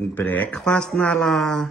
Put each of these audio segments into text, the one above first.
Breakfast, Nala.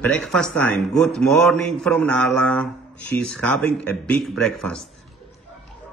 Breakfast time. Good morning from Nala. She's having a big breakfast.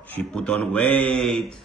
She put on weight.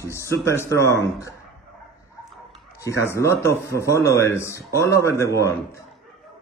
She's super strong. She has a lot of followers all over the world.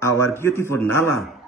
Our beautiful Nala.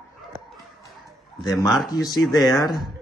The mark you see there,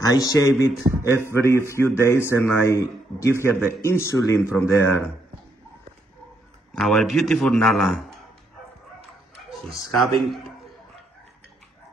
I shave it every few days and I give her the insulin from there. Our beautiful Nala. She's having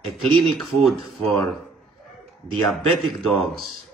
a clinic food for diabetic dogs.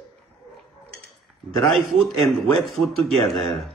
Dry food and wet food together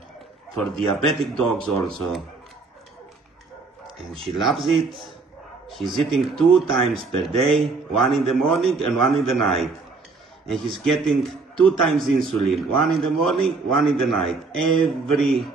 for diabetic dogs also. And she loves it. She's eating two times per day, one in the morning and one in the night. And she's getting two times insulin, one in the morning, one in the night. Every,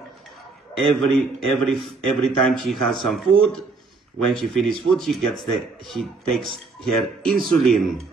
every, every, every time she has some food, when she finishes food, she gets the, she takes her insulin.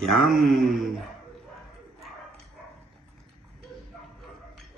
Yum.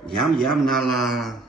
Yum, yum, Nala.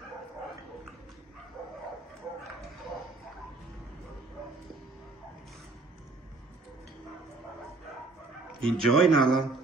Enjoy, Nala.